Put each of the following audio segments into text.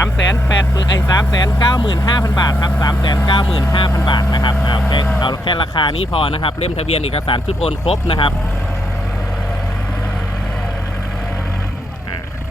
ามแสนแปดหมื่นไอ้สามแสนเก้าหมื่นห้าพันบาทครับสามแสนเก้าหมื่นห้าพันบาทนะครับเอาแค่เอาแค่ราคานี้พอนะครับ เล่มทะเบียนเอกสารชุดโอนครบนะครับ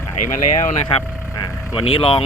ขายมาแล้วนะครับวันนี้ลอง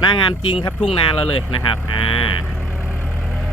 หน้างานจริงครับทุ่งนาเราเลยนะครับอ่า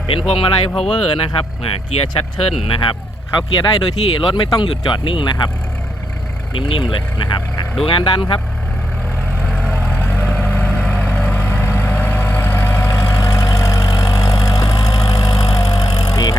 เป็นพวงมาลัยพาวเวอร์นะครับอ่าเกียร์ชัตเทิลนะครับเขาเกียร์ได้โดยที่รถไม่ต้องหยุดจอดนิ่งนะครับ นิ่มๆเลยนะครับ ดูงานดันครับ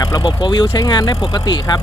รับระบบโฟวิวใช้งานได้ปกติครับ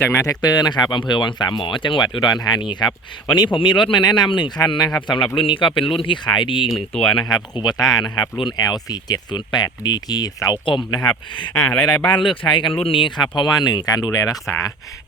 จากนาแท็กเตอร์นะครับอำเภอวังสามหมอจังหวัดอุดรธานีครับวันนี้ผมมีรถมาแนะนำหนึ่งคันนะครับสำหรับรุ่นนี้ก็เป็นรุ่นที่ขายดีอีกหนึ่งตัวนะครับคูโบต้านะครับรุ่น L4708 DT เสากลมนะครับอ่าหลายๆ บ้านเลือกใช้กันรุ่นนี้ครับเพราะว่าหนึ่งการดูแลรักษา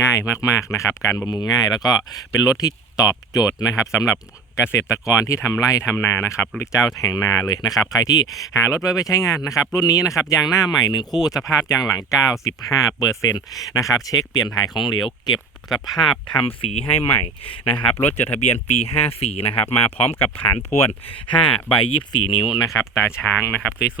ง่ายมากๆนะครับการบำรุงง่าย แล้วก็เป็นรถที่ตอบโจทย์นะครับสำหรับ เกษตรกรที่ทำไร่ทำนานะครับเจ้าแห่งนาเลยนะครับ ใครที่หารถไว้ไปใช้งานนะครับ รุ่นนี้นะครับยางหน้าใหม่หนึ่งคู่สภาพยางหลัง 95เปอร์เซ็นต์นะครับเช็คเปลี่ยนถ่ายของเหลวเก็บสภาพทำสีให้ใหม่นะครับรถจดทะเบียนปี 54 นะครับ มาพร้อมกับผานพวน 5 ใบ 24 นิ้วนะครับ ตาช้างนะครับ ส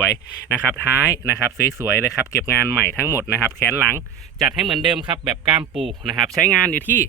วยๆนะครับ ท้ายนะครับ สวยๆเลยครับ เก็บงานใหม่ทั้งหมดนะครับ แขนหลังจัดให้เหมือนเดิมครับ แบบก้ามปูนะครับ ใช้งานอยู่ที่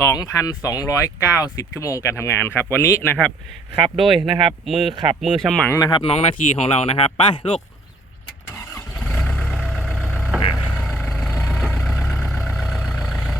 2,290 ชั่วโมงการทำงานครับ วันนี้นะครับขับโดยนะครับ มือขับมือฉมังนะครับ น้องนาทีของเรานะครับ ไปลูก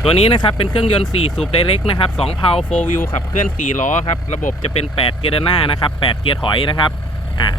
ตัวนี้นะครับเป็นเครื่องยนต์ 4 สูบไดเรกนะครับ2เพาโฟวิวขับเคลื่อน 4 ล้อครับ ระบบจะเป็น 8 เกียร์หน้านะครับ 8 เกียร์ถอยนะครับ อ่า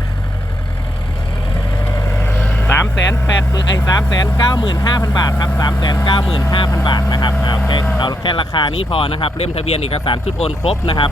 ามแสนแปดหมื่นไอ้สามแสนเก้าหมื่นห้าพันบาทครับสามแสนเก้าหมื่นห้าพันบาทนะครับเอาแค่เอาแค่ราคานี้พอนะครับ เล่มทะเบียนเอกสารชุดโอนครบนะครับ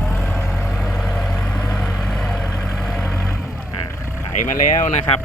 อ่าขายมาแล้วนะครับ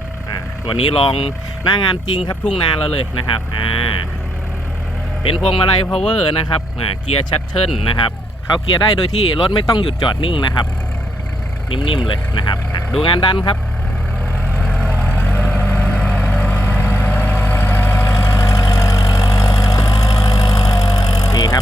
วันนี้ลองหน้างานจริงครับทุ่งนาเราเลยนะครับอ่าเป็นพวงมาลัยพาวเวอร์นะครับอ่าเกียร์ชัตเทิลนะครับเขาเกียร์ได้โดยที่รถไม่ต้องหยุดจอดนิ่งนะครับ นิ่มๆเลยนะครับ ดูงานดันครับ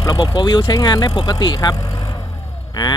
รับระบบโฟวิวใช้งานได้ปกติครับ อ่า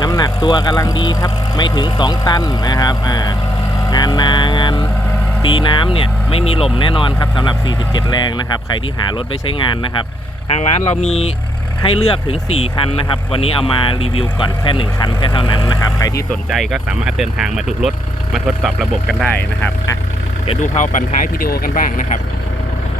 น้ำหนักตัวกำลังดีครับ ไม่ถึง 2 ตันนะครับ อ่า งานนางานปีน้ำเนี่ย ไม่มีหล่มแน่นอนครับสำหรับ 47 แรงนะครับ ใครที่หารถไปใช้งานนะครับ ทางร้านเรามีให้เลือกถึง 4 คันนะครับ วันนี้เอามารีวิวก่อนแค่ 1 คันแค่เท่านั้นนะครับ ใครที่สนใจก็สามารถเดินทางมาดูรถมาทดสอบระบบกันได้นะครับอะเดี๋ยวดูเผาปันท้ายวิดีโอกันบ้างนะครับ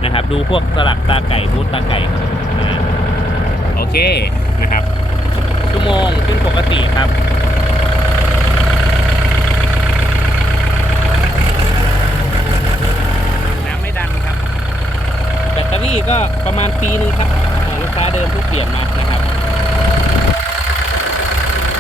นะครับ ดูพวกสลักตาไก่บูทตาไก่อ่าโอเคนะครับ ชั่วโมงขึ้นปกติครับน้ำไม่ดันครับ แบตเตอรี่ก็ประมาณปีนึงครับอ่าลูกค้าเดิมเพิ่งเปลี่ยนมานะครับ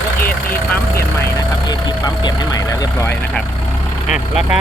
พวก AC ปั๊มเปลี่ยนใหม่นะครับ AC ปั๊มเปลี่ยนให้ใหม่แล้วเรียบร้อยนะครับอะราคา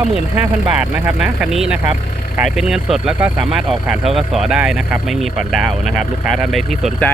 395,000 บาทนะครับนะคันนี้นะครับ ขายเป็นเงินสด แล้วก็สามารถออกผ่านทกสได้นะครับ ไม่มีผ่อนดาวนะครับ ลูกค้าท่านใดที่สนใจ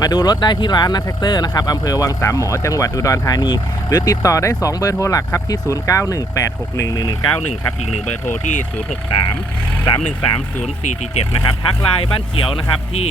มาดูรถได้ที่ร้านนะแท็กเตอร์นะครับอำเภอวังสามหมอจังหวัดอุดรธานี หรือติดต่อได้ 2 เบอร์โทรหลักครับที่ 0918611191 ครับ อีกหนึ่งเบอร์โทรที่ 063 313 0447 นะครับ ทักไลน์บ้านเขียวนะครับที่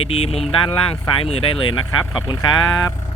ID มุมด้านล่างซ้ายมือได้เลยนะครับ ขอบคุณครับ